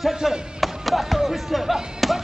twist turn,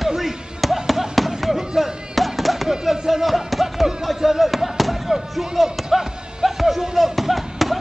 three, hook turn, hook turn, turn up, hook high turn up, short long, short long,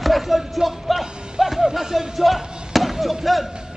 press over chop, press over chop, chop turn.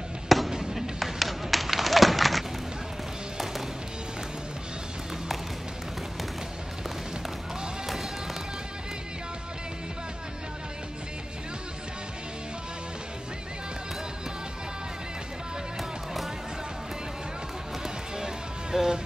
Uh,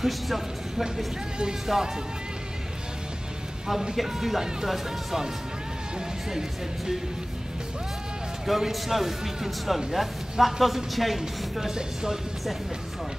push yourself to the correct distance before you started. How did we get to do that in the first exercise? What did you say? You said to go in slow and creep in slow, yeah? That doesn't change from the first exercise to the second exercise.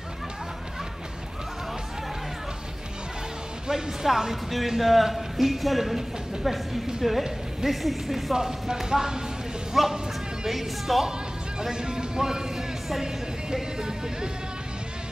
Break this down into doing uh, each element the best that you can do it. This needs to be started, that needs to be it can be, stop, and then you need one of the extension of the kick you kick it.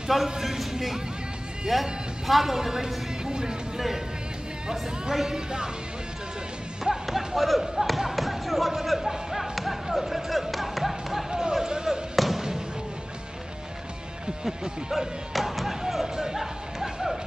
Don't lose your knee. Yeah? Paddle make sure you pull in clear. Right, so break it down. One up. Two high,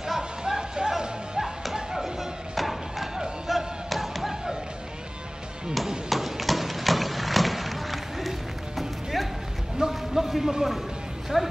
tap, tap. Here, I'm not, not giving my body. Okay?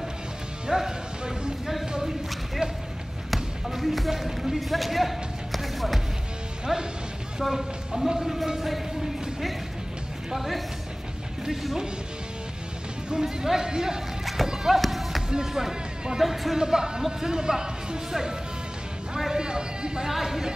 Yeah? So you can go slowly. Here. I'm going to reset, I'm going reset here. This way. Okay? So I'm not going to rotate fully into the kick. Like this. Traditional. It comes right here. Right. And this way. But I don't turn the back. I'm not turning the back. Still safe. Right here. Keep my eye here.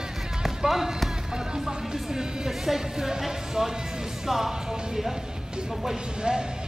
Bun. And I come back, you're just going to do a safe turn exercise. It's going to start on here. With my weight in there.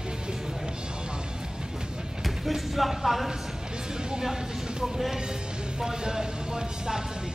Push to up balance. This is going to pull me up position from there. You're going to to the.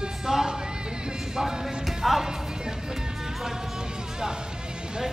Good start. Then you push your back and out. And then to your try to push into the stab. Okay?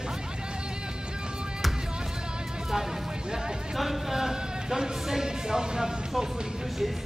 Stabbing. Yeah? Don't, uh, don't save yourself and have to control for any pushes.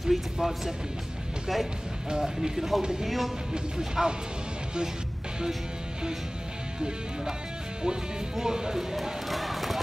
Three to five seconds, okay? Uh, and you can hold the heel, you can push out. Push, push, push. Good, and relax. I want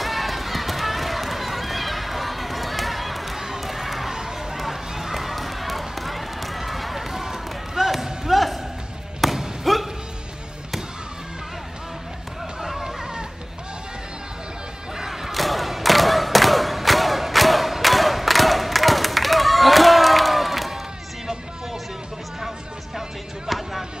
his counter into a bad landing.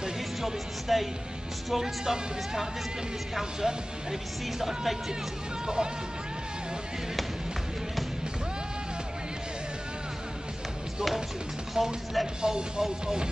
So his job is to stay strong stuff with his counter, discipline with his counter, and if he sees that I've faked it, he's, he's got options. He's got options. Hold his leg, hold, hold, hold.